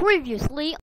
Previously,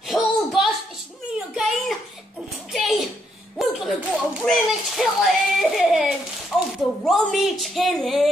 Hello guys, it's me again, and today we're gonna do a Rummy challenge of the Rummy challenge.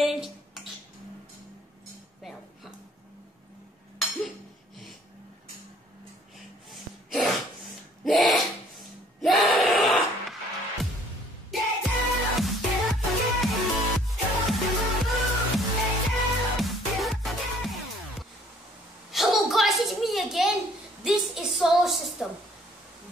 System.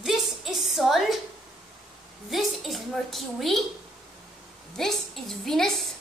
This is sun. This is Mercury. This is Venus.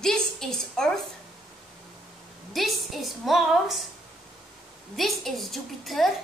This is Earth. This is Mars. This is Jupiter.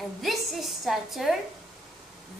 And this is Saturn.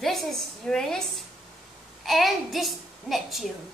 This is Uranus. And this Neptune.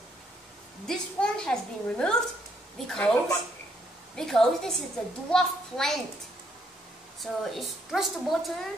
This one has been removed because because this is a dwarf planet. So it's press the button.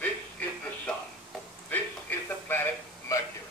This is the Sun. This is the planet Mercury.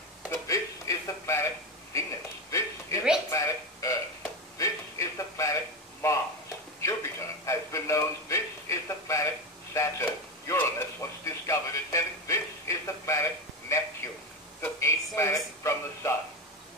This is the planet Venus. This is the planet Earth. This is the planet Mars. Jupiter has been known. This is the planet Saturn. Uranus was discovered in then This is the planet Neptune, the eighth planet from the Sun.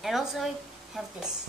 And also I have this.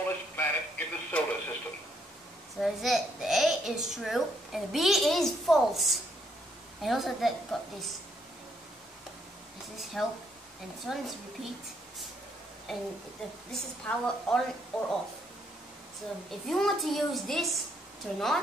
Smallest planet in the solar system. So is it the A is true and the B is false. And also that got this. This is help and this one is repeat. And the, this is power on or off. So if you want to use this, turn on.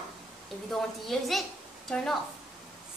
If you don't want to use it, turn off.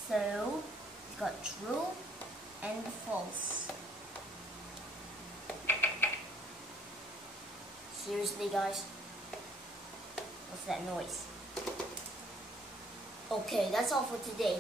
So it's got true and false. Seriously guys? What's that noise? Okay, that's all for today.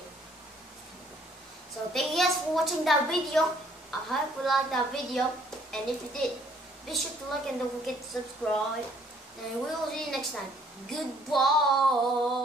So thank you guys for watching that video. I hope you liked that video. And if you did, be sure to like and don't forget to subscribe. And we will see you next time. Goodbye.